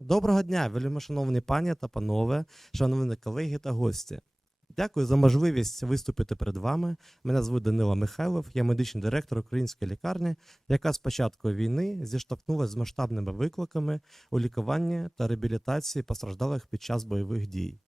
Доброго дня, вельмишановні пані та панове, шановні колеги та гості. Дякую за можливість виступити перед вами. Мене звуть Данило Михайлов, я медичний директор української лікарні, яка з початку війни зіштовхнулася з масштабними викликами у лікуванні та реабілітації постраждалих під час бойових дій.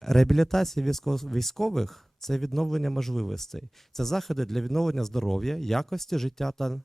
Реабілітація військових це відновлення можливостей. Це заходи для відновлення здоров'я, якості життя та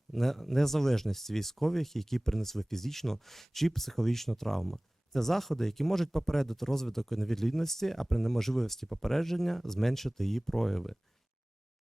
незалежності військових, які принесли фізичну чи психологічну травму. Це заходи, які можуть попередити розвиток інвалідності, а при неможливості попередження зменшити її прояви.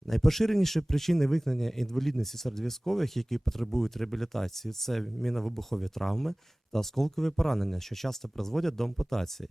Найпоширеніші причини виникнення інвалідності серед військових, які потребують реабілітації, це міновибухові травми та осколкові поранення, що часто призводять до ампутації.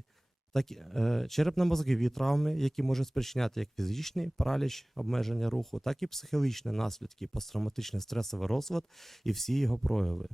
Так, е, черепно-мозгові травми, які можуть спричиняти як фізичний параліч, обмеження руху, так і психологічні наслідки, посттравматичний стресовий розлад і всі його прояви.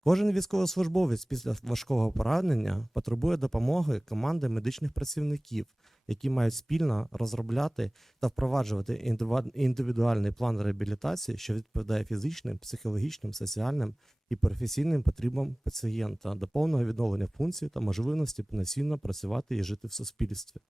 Кожен військовослужбовець після важкого поранення потребує допомоги команди медичних працівників, які мають спільно розробляти та впроваджувати індивідуальний план реабілітації, що відповідає фізичним, психологічним, соціальним і професійним потребам пацієнта до повного відновлення функцій та можливості повноцінно працювати і жити в суспільстві.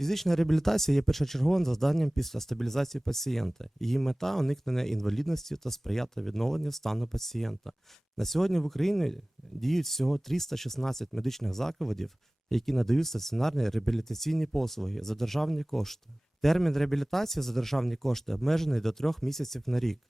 Фізична реабілітація є першочерговим завданням після стабілізації пацієнта. Її мета уникнення інвалідності та сприяти відновленню стану пацієнта. На сьогодні в Україні діють всього 316 медичних закладів, які надають стаціонарні реабілітаційні послуги за державні кошти. Термін реабілітації за державні кошти обмежений до трьох місяців на рік.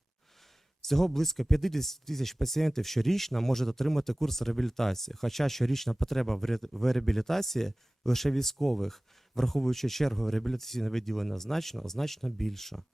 Всього близько 50 тисяч пацієнтів щорічно можуть отримати курс реабілітації, хоча щорічна потреба в реабілітації лише військових, враховуючи чергу реабілітаційного відділення, значно значно більша.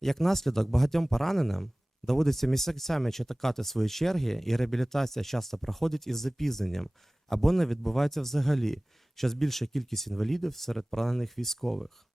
Як наслідок, багатьом пораненим доводиться місяцями чекати свої черги, і реабілітація часто проходить із запізненням або не відбувається взагалі, що збільшує кількість інвалідів серед поранених військових.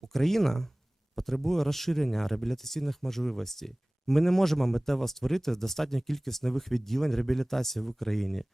Україна потребує розширення реабілітаційних можливостей. Ми не можемо миттєво створити достатню кількість нових відділень реабілітації в Україні.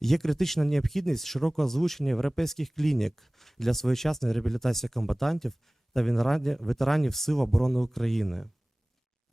Є критична необхідність широкого озвучення європейських клінік для своєчасної реабілітації комбатантів та ветеранів- Сил оборони України.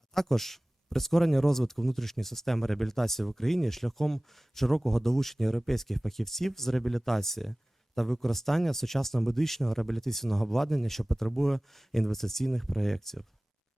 А також прискорення розвитку внутрішньої системи реабілітації в Україні шляхом широкого долучення європейських фахівців з реабілітації та використання сучасного медичного реабілітаційного обладнання, що потребує інвестиційних проєктів.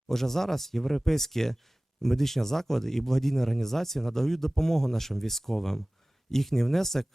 Отже, зараз європейські медичні заклади і благодійні організації надають допомогу нашим військовим. Їхній внесок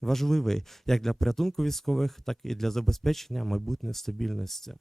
важливий як для порятунку військових, так і для забезпечення майбутньої стабільності.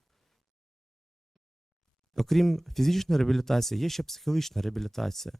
Окрім фізичної реабілітації, є ще психологічна реабілітація,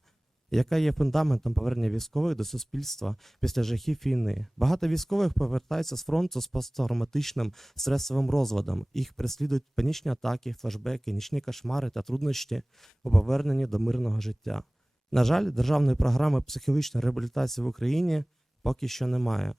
яка є фундаментом повернення військових до суспільства після жахів війни. Багато військових повертаються з фронту з посттравматичним стресовим розладом. Їх переслідують панічні атаки, флешбеки, нічні кошмари та труднощі у поверненні до мирного життя. На жаль, державної програми психологічної реабілітації в Україні поки що немає.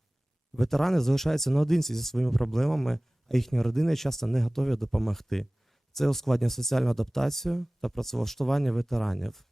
Ветерани залишаються наодинці зі своїми проблемами, а їхні родини часто не готові допомогти. Це ускладнює соціальну адаптацію та працевлаштування ветеранів.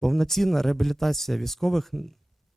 Повноцінна реабілітація військових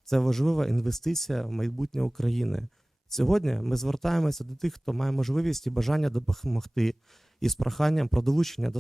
це важлива інвестиція в майбутнє України. Сьогодні ми звертаємося до тих, хто має можливість і бажання допомогти, із проханням про долучення до,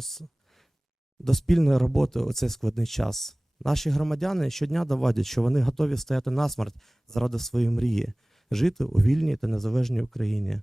до спільної роботи у цей складний час. Наші громадяни щодня доводять, що вони готові стояти насмерть заради своєї мрії, жити у вільній та незалежній Україні.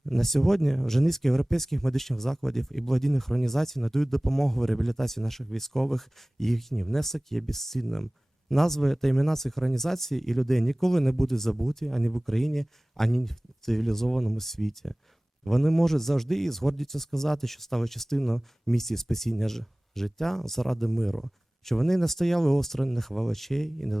На сьогодні вже низка європейських медичних закладів і благодійних організацій надають допомогу в реабілітації наших військових, і їхній внесок є безцінним. Назви та імена цих організацій і людей ніколи не будуть забуті ані в Україні, ані в цивілізованому світі. Вони можуть завжди і з гордістю сказати, що стали частиною місії спасіння життя заради миру, що вони не стояли осторонь хвалачей і не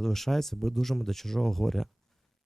залишаються байдужими до чужого горя.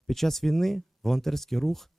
Під час війни волонтерський рух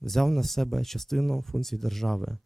взяв на себе частину функцій держави.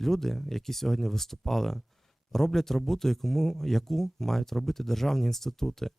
Люди, які сьогодні виступали, роблять роботу, яку, яку мають робити державні інститути.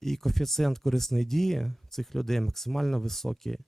І коефіцієнт корисної дії цих людей максимально високий.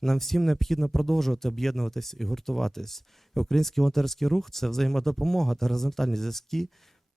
Нам всім необхідно продовжувати об'єднуватись і гуртуватись. Український волонтерський рух це взаємодопомога та горизонтальні зв'язки,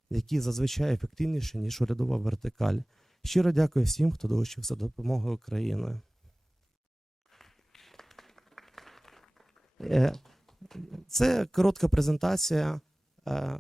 які зазвичай ефективніші, ніж урядова вертикаль. Щиро дякую всім, хто долучився до допомоги України. Це коротка презентація, е,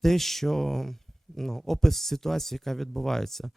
те, що ну, опис ситуації, яка відбувається.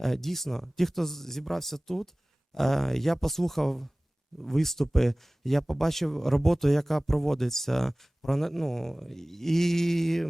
Е, Дійсно, ті, хто зібрався тут, е, я послухав виступи, я побачив роботу, яка проводиться. про- Ну, і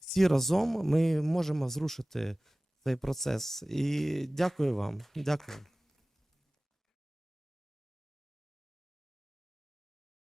всі разом ми можемо зрушити цей процес. І дякую вам. Дякую.